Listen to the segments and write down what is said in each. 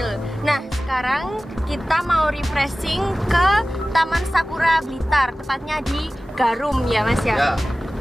kecil. Nah, sekarang kita mau refreshing ke Taman Sakura Blitar, tepatnya di Garum ya, Mas ya. ya.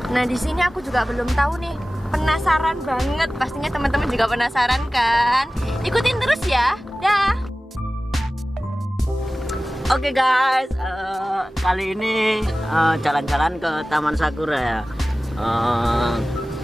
Nah, di sini aku juga belum tahu nih. Penasaran banget, pastinya teman-teman juga penasaran kan? Ikutin terus ya. Dah. Oke okay guys, uh, kali ini eh, jalan-jalan uh, ke Taman Sakura ya. Uh,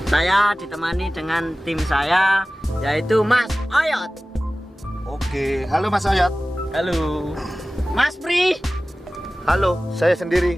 saya ditemani dengan tim saya yaitu Mas Oyot. Oke, halo Mas Ayat. halo, Mas Pri Halo, saya sendiri.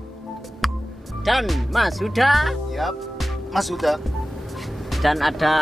dan Mas Huda Yap. Mas Huda. dan ada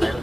eh,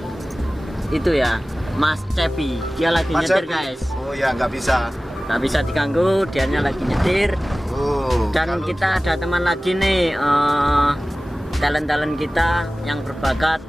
itu ya Mas Cepi. Dia lagi Mas nyetir Cepi. guys, Oh ya, nggak bisa. nggak bisa diganggu. Dianya lagi nyetir. Oh. Dan kita ada teman lagi nih, eh, talent-talent kita yang berbakat.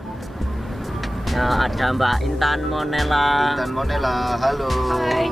Eh, ada Mbak Intan Monela, Intan Monela, halo. Hai.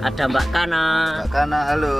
ada Mbak Kana, Mbak Kana, halo.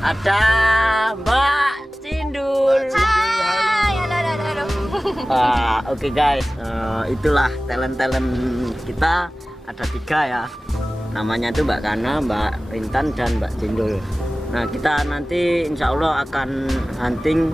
ada Mbak Cindul. Hai, halo, halo, halo. Wah, oke guys, Eh, itulah talent-talent kita ada tiga ya. Namanya itu Mbak Kana, Mbak Rintan dan Mbak Cindul. Nah kita nanti insya Allah akan hunting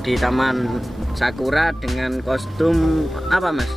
di Taman Sakura dengan kostum apa mas?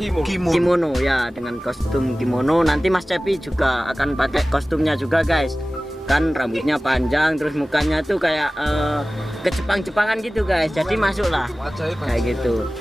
Kimono. Kimono. Ya dengan kostum kimono. Nanti Mas Cepi juga akan pakai kostumnya juga guys. Kan rambutnya panjang terus mukanya tuh kayak eh, ke Jepang-Jepangan gitu guys. Jadi masuklah. Kayak gitu.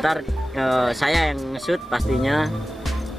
Ntar eh, saya yang ngesut pastinya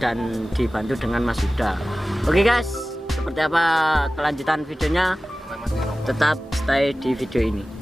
dan dibantu dengan Mas Yuda. Oke guys. Seperti apa kelanjutan videonya? Tetap stay di video ini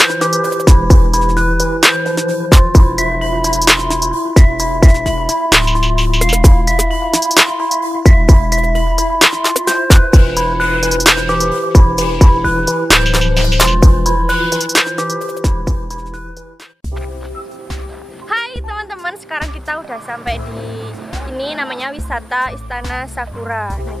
Sakura. Nih,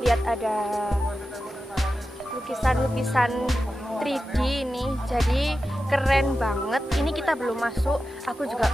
lihat ada lukisan-lukisan 3D ini. Jadi keren banget. Ini kita belum masuk. Aku juga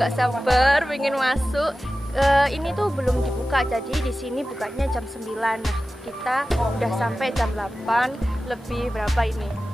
nggak sabar pengen masuk. Eh, ini tuh belum dibuka. Jadi di sini bukanya jam 9. Nah, kita udah sampai jam 8 lebih berapa ini?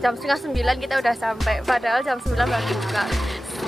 jam setengah sembilan kita udah sampai padahal jam sembilan baru buka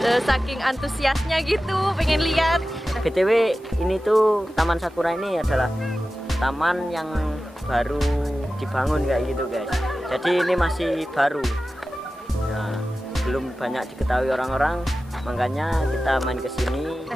Eh, saking antusiasnya gitu pengen lihat btw ini tuh Taman Sakura ini adalah taman yang baru dibangun kayak gitu guys. Jadi ini masih baru. Nah, belum banyak diketahui orang-orang. Makanya kita main ke sini.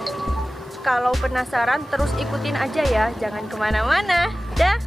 Kalau penasaran terus ikutin aja ya. Jangan ke mana-mana. Dah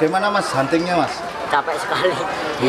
Bagaimana Mas huntingnya Mas? capek sekali.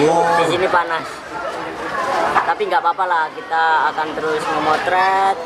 Wow. di sini panas. Tapi nggak apa-apa lah kita akan terus memotret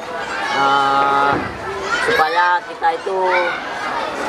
eh, supaya kita itu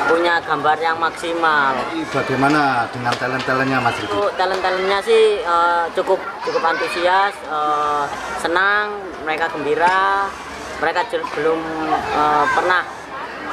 punya gambar yang maksimal. Bagaimana dengan talent-talentnya Mas untuk talent-talentnya sih eh, cukup cukup antusias eh, senang mereka gembira mereka belum eh, pernah.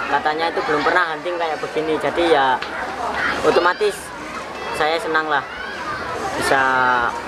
Katanya itu belum pernah hunting kayak begini. Jadi ya otomatis saya senang lah bisa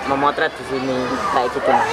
memotret di sini kayak gitu mas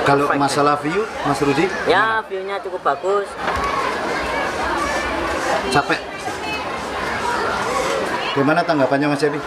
Kalau Perfect. masalah view Mas Rudi? ya viewnya cukup bagus Capek. Gimana tanggapannya Mas Cepi?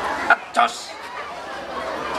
Cos.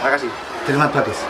Makasih. Terima bagus.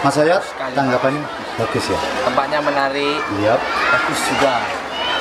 Mas Ayat, tanggapannya bagus ya? Tempatnya menarik, Lihat. bagus juga.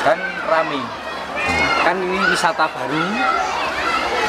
Dan rame. Kan ini wisata baru.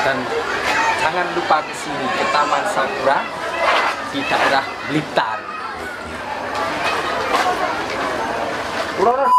Dan jangan lupa ke sini ke Taman Sakura di daerah Blitar. di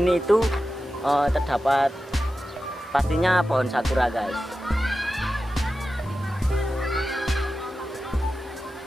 sini itu eh, terdapat pastinya pohon sakura guys.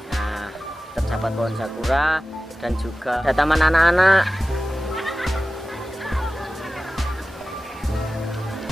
Nah terdapat pohon sakura dan juga ada taman anak-anak.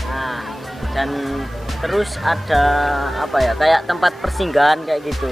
Nah dan terus ada apa ya kayak tempat persinggahan kayak gitu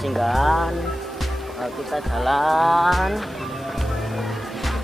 persinggahan Eh, kita jalan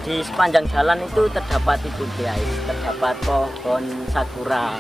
di sepanjang jalan itu terdapat itu guys. Terdapat pohon sakura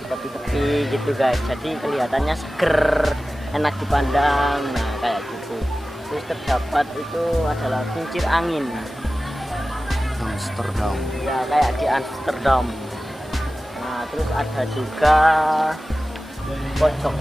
di tepi-tepi gitu guys. Jadi kelihatannya seger enak dipandang. Nah kayak gitu. Terus terdapat itu adalah kincir angin. Amsterdam. ya kayak di Amsterdam. Nah terus ada juga pojok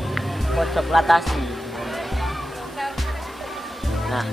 pojok latasi nah.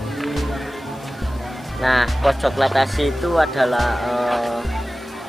Nah pojok latasi itu adalah eh,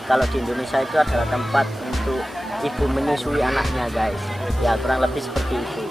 kalau di Indonesia itu adalah tempat untuk ibu menyusui anaknya guys. Ya kurang lebih seperti itu.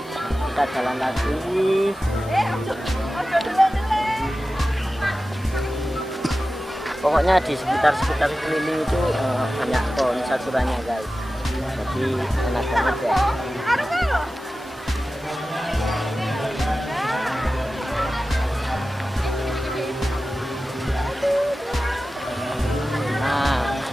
Kita jalan lagi. Pokoknya di sekitar sekitar keliling itu eh, banyak pohon sakuranya guys. Jadi enak banget ya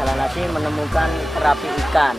jalan lagi menemukan terapi ikan.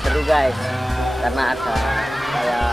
Seru guys. Karena ada kayak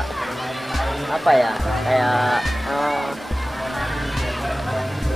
apa ya kayak eh,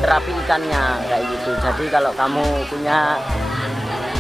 terapi ikannya kayak gitu. Jadi kalau kamu punya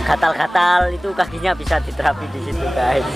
gatal-gatal itu kakinya bisa diterapi di situ guys.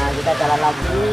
Nah kita jalan lagi.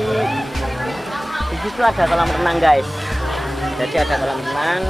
Di situ ada kolam renang guys jadi ada kolam renang.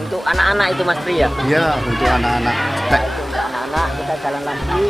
Untuk anak-anak itu mas Pri ya? Iya, untuk anak-anak. Ya, untuk anak-anak kita jalan lagi.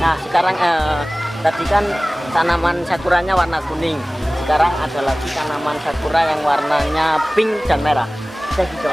Nah sekarang eh, tadi kan tanaman sakuranya warna kuning. Sekarang ada lagi tanaman sakura yang warnanya pink dan merah. Saya ada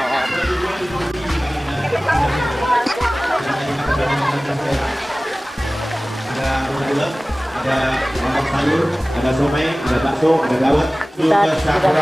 gulai, ada lontong sayur, ada somai, ada bakso, ada dawet. kita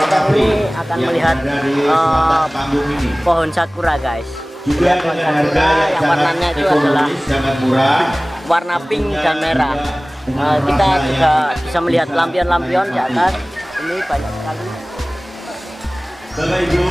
kafe ini akan melihat ini. pohon sakura guys. Juga pohon dengan sakura harga yang warnanya itu adalah sangat murah. warna pink dan merah. Eh, kita juga bisa melihat lampion-lampion di atas. Ini banyak sekali. Bapak Ibu,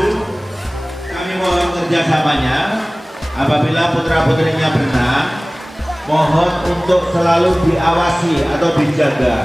kami mohon kerjasamanya. Apabila putra putrinya berenang, mohon untuk selalu diawasi atau dijaga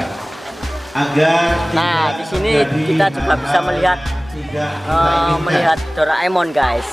agar Nah, tidak di sini kita juga bisa melihat inginkan. melihat Doraemon guys.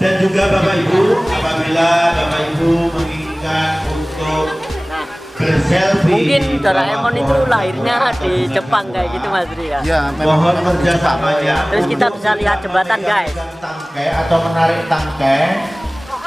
Dan juga Bapak Ibu, apabila Bapak Ibu menginginkan untuk berselfie Mungkin Doraemon itu lahirnya di Jepang kayak gitu Mas Ri ya. Ya, Mohon kerjasamanya. Terus kita bisa lihat jembatan, guys. Tangkai atau menarik tangkai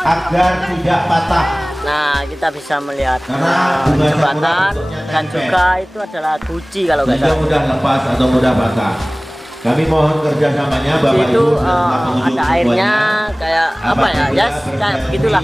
agar tidak patah. Nah, kita bisa melihat sakura jembatan dan juga itu adalah Gucci kalau nggak salah. mudah lepas atau mudah patah. Kami mohon kerjasamanya Bapak Ibu telah pengunjung ada airnya semuanya. kayak apa ya? Ya kayak berselfie begitulah.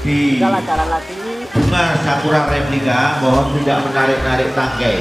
Di Jalan jalan lagi. bunga sakura replika mohon tidak menarik-narik tangkai.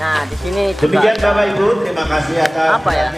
Nah, di sini Demikian Bapak Ibu, terima kasih atas Apa ya?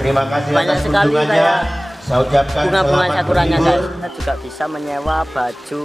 Terima kasih Banyak atas sekali kunjungannya. Saya ucapkan bunga-bunga selamat sakuranya berlibur. guys. Kita juga bisa menyewa baju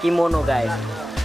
kimono guys.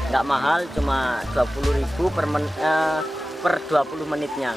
Nggak mahal, cuma 20.000 per men- eh, per 20 menitnya.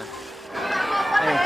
Eh,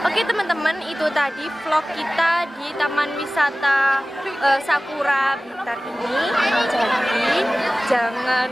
Oke teman-teman, itu tadi vlog kita di Taman Wisata eh, Sakura Blitar ini. Jadi jangan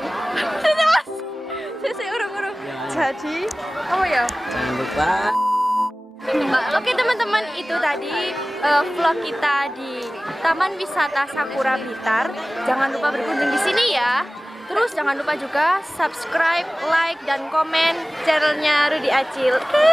saya urung-urung. Jadi apa ya? jangan lupa Oke teman-teman, itu tadi eh, vlog kita di Taman Wisata Sakura Blitar. Jangan lupa berkunjung di sini ya. Terus jangan lupa juga subscribe, like, dan komen channelnya Rudi Acil. Oke.